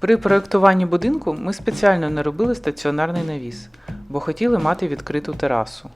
При проєктуванні будинку ми спеціально не робили стаціонарний навіс, бо хотіли мати відкриту терасу.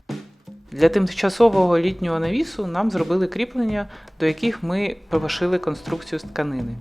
Для тимчасового літнього навісу нам зробили кріплення, до яких ми повишили конструкцію з тканини.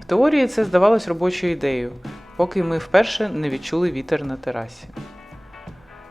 В теорії це здавалось робочою ідеєю, поки ми вперше не відчули вітер на терасі.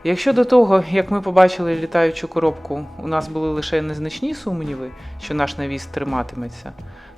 Якщо до того, як ми побачили літаючу коробку, у нас були лише незначні сумніви, що наш навіс триматиметься,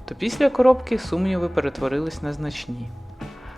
то після коробки сумніви перетворились на значні.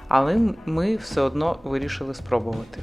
Але ми все одно вирішили спробувати.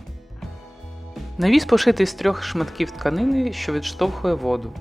Навіс пошитий з трьох шматків тканини, що відштовхує воду.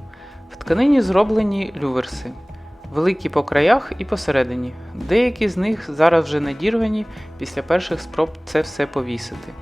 В тканині зроблені люверси, великі по краях і посередині. Деякі з них зараз вже надірвані після перших спроб це все повісити.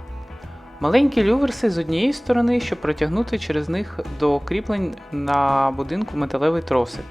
Маленькі люверси з однієї сторони, щоб протягнути через них до кріплень на будинку металевий тросик.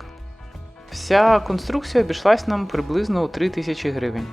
Вся конструкція обійшлась нам приблизно у 3000 гривень.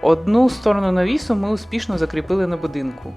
Одну сторону навісу ми успішно закріпили на будинку,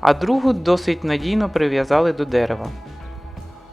а другу досить надійно прив'язали до дерева.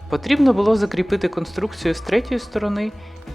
Потрібно було закріпити конструкцію з третьої сторони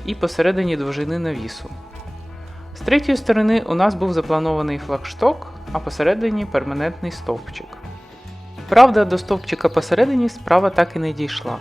і посередині довжини навісу. З третьої сторони у нас був запланований флагшток, а посередині перманентний стовпчик. Правда, до стовпчика посередині справа так і не дійшла.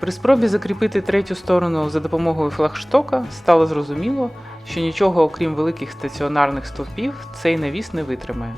При спробі закріпити третю сторону за допомогою флагштока стало зрозуміло, що нічого окрім великих стаціонарних стовпів цей навіс не витримає.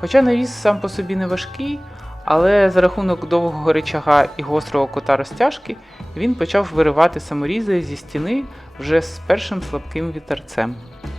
Хоча навіс сам по собі не важкий, але за рахунок довгого речага і гострого кота розтяжки він почав виривати саморізи зі стіни вже з першим слабким вітерцем.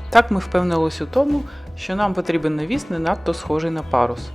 Так ми впевнились у тому, що нам потрібен навіс не надто схожий на парус,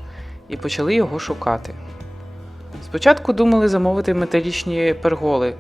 і почали його шукати. Спочатку думали замовити металічні перголи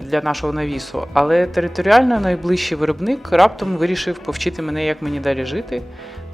для нашого навісу, але територіально найближчий виробник раптом вирішив повчити мене, як мені далі жити,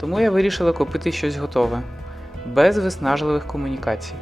тому я вирішила купити щось готове, без виснажливих комунікацій.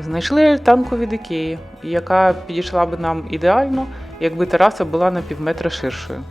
Знайшли альтанку від Ікеї, яка підійшла б нам ідеально, якби тераса була на півметра ширшою.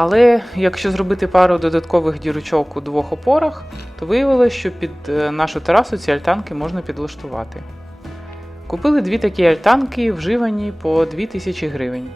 Але якщо зробити пару додаткових дірочок у двох опорах, то виявилося, що під е, нашу терасу ці альтанки можна підлаштувати. Купили дві такі альтанки, вживані по 2000 гривень,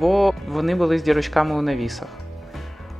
бо вони були з дірочками у навісах.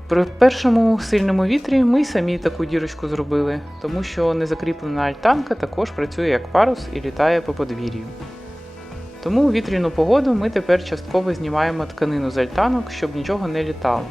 При першому сильному вітрі ми самі таку дірочку зробили, тому що незакріплена альтанка також працює як парус і літає по подвір'ю. Тому у вітряну погоду ми тепер частково знімаємо тканину з альтанок, щоб нічого не літало.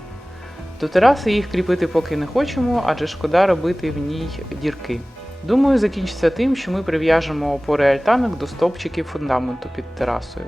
До тераси їх кріпити поки не хочемо, адже шкода робити в ній дірки. Думаю, закінчиться тим, що ми прив'яжемо опори альтанок до стовпчиків фундаменту під терасою.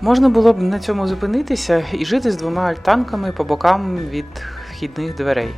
Можна було б на цьому зупинитися і жити з двома альтанками по бокам від вхідних дверей,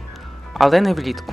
але не влітку.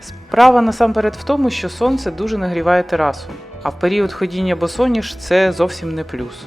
Справа насамперед в тому, що сонце дуже нагріває терасу, а в період ходіння босоніж це зовсім не плюс.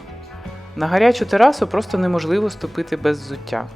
На гарячу терасу просто неможливо ступити без взуття.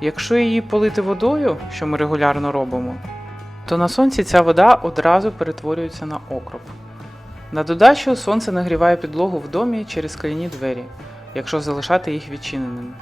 Якщо її полити водою, що ми регулярно робимо, то на сонці ця вода одразу перетворюється на окроп. На додачу сонце нагріває підлогу в домі через скляні двері, якщо залишати їх відчиненими.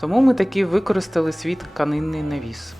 Тому ми таки використали свій тканинний навіс.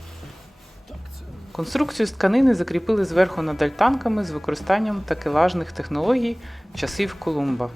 Конструкцію з тканини закріпили зверху над альтанками з використанням такелажних технологій часів Колумба,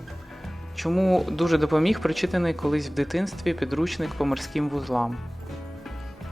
чому дуже допоміг прочитаний колись в дитинстві підручник по морським вузлам.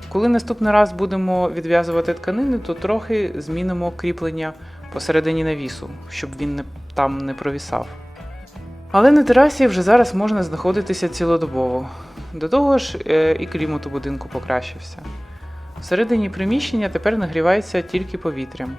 Коли наступний раз будемо відв'язувати тканини, то трохи змінимо кріплення посередині навісу, щоб він не, там не провісав. Але на терасі вже зараз можна знаходитися цілодобово. До того ж, е, і клімат у будинку покращився. Всередині приміщення тепер нагрівається тільки повітрям.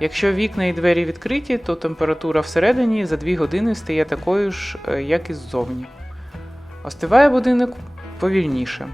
Якщо вікна і двері відкриті, то температура всередині за 2 години стає такою ж, е, як і ззовні. Остиває будинок повільніше.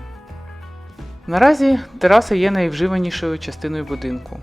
Наразі тераса є найвживанішою частиною будинку.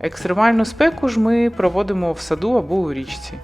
Екстремальну спеку ж ми проводимо в саду або у річці.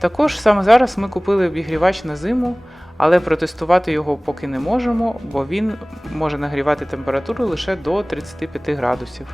Також саме зараз ми купили обігрівач на зиму, але протестувати його поки не можемо, бо він може нагрівати температуру лише до 35 градусів.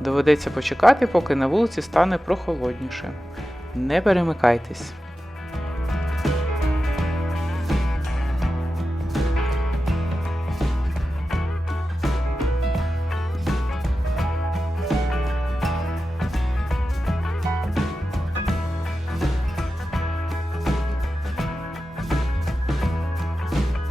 Доведеться почекати, поки на вулиці стане прохолодніше. Не перемикайтесь.